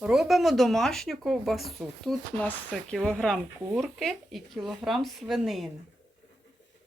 Робимо домашню ковбасу. Тут у нас кілограм курки і кілограм свинини.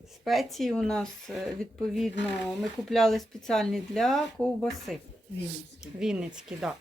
Спеції у нас, е, відповідно, ми купляли спеціальні для ковбаси. Вінницькі, так. Да.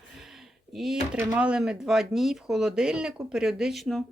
І тримали ми два дні в холодильнику, періодично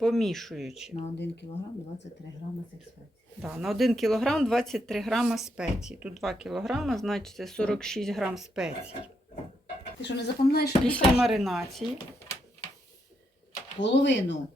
помішуючи. На 1 кілограм 23 грами цих спецій. Да, на 1 кілограм 23 грама спецій. Тут 2 кілограма, значить це 46 грам спецій. Ти що не запам'ятаєш? що Після маринації половину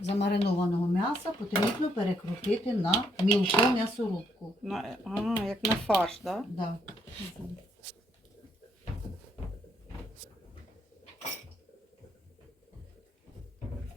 замаринованого м'яса потрібно перекрутити на мілку м'ясорубку. на, а, як на фарш, да? Да.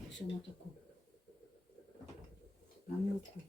Ось на таку. На мілку.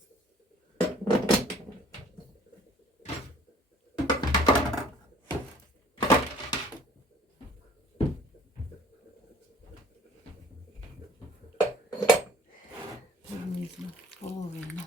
Приблизно половина.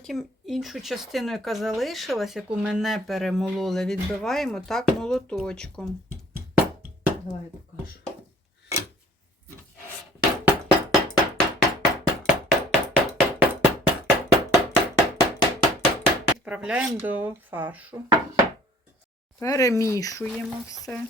Потім іншу частину, яка залишилась, яку ми не перемололи, відбиваємо так молоточком. Давай я покажу. Відправляємо до фаршу. Перемішуємо все.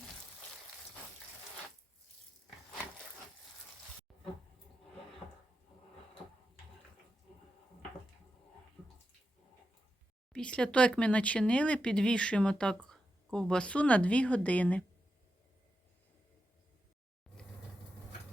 Після того, як ми начинили, підвішуємо так ковбасу на 2 години.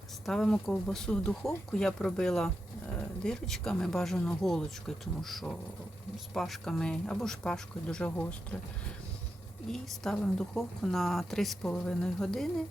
Ставимо ковбасу в духовку. Я пробила е, дирочками, бажано голочкою, тому що з пашками або шпажкою дуже гостро. І ставимо духовку на 3,5 години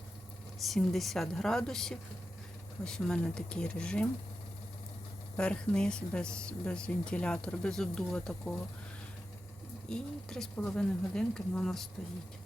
70 градусів. Ось у мене такий режим. Верх-низ, без, без вентилятора, без обдува такого. І 3,5 годинки вона стоїть.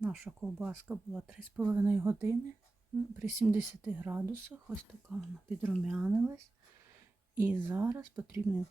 Наша ковбаска була 3,5 години при 70 градусах. Ось така вона підрумянилась. І зараз потрібно її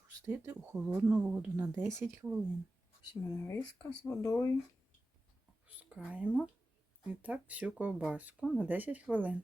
у холодну воду на 10 хвилин. Ось у виска з водою. Пускаємо. І так всю ковбаску на 10 хвилин.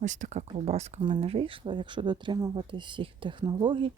Ось така ковбаска в мене вийшла. Якщо дотримуватись всіх технологій,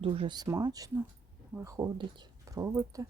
дуже смачно виходить. Пробуйте.